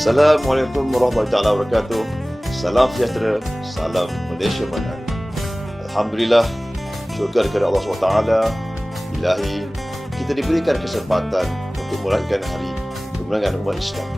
Assalamualaikum warahmatullahi wabarakatuh. Salam sejahtera, salam Malaysia Menang. Alhamdulillah, syukur kepada Allah SWT. Ilahi, kita diberikan kesempatan untuk merayakan hari kemenangan umat Islam.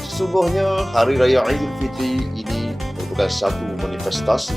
Sesungguhnya, Hari Raya Aidilfitri ini merupakan satu manifestasi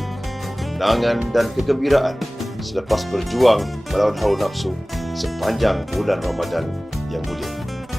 kemenangan dan kegembiraan selepas berjuang melawan hawa nafsu sepanjang bulan Ramadan yang mulia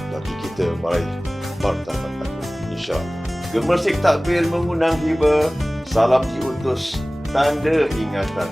bagi kita meraih martabat insyaAllah. Gemersik takbir mengundang hiba, salam diutus, tanda ingatan.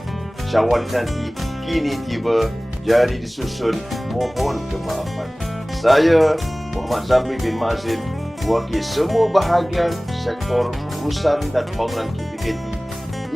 Syawal nanti kini tiba, jari disusun, mohon kemaafan. Saya Muhammad Zamri bin Mazin, mewakili semua bahagian sektor urusan dan bangunan KPKT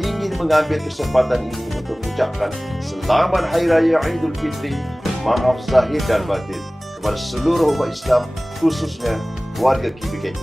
ingin mengambil kesempatan ini untuk mengucapkan Selamat Hari Raya Aidul Fitri, maaf zahir dan batin kepada seluruh umat Islam khususnya warga KPKT.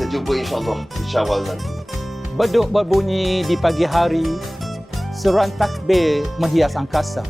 Kita jumpa insyaAllah Syawal nanti. Beduk berbunyi di pagi hari, seruan takbir menghias angkasa.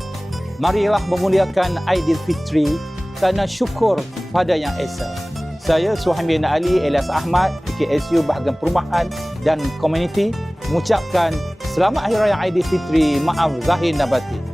Marilah memuliakan Aidilfitri kerana syukur pada Yang Esa. Saya Suhaim bin Ali Elias Ahmad, PKSU Bahagian Perumahan dan Komuniti mengucapkan Selamat Hari Raya Aidilfitri, maaf zahir dan batin.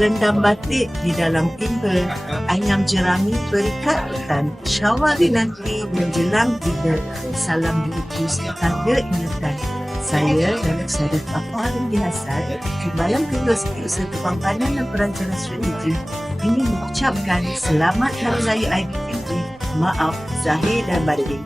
Rendam batik di dalam timba, ayam jerami berikatan, syawal nanti menjelang tiba, salam diutus tanda ingatan. Saya dan Syarif Afal bin Hasan di Malam Kedua Setiausaha Kepampanan dan Perancangan Strategi ingin mengucapkan Selamat Hari Raya Aidilfitri. Maaf Zahir dan Batin.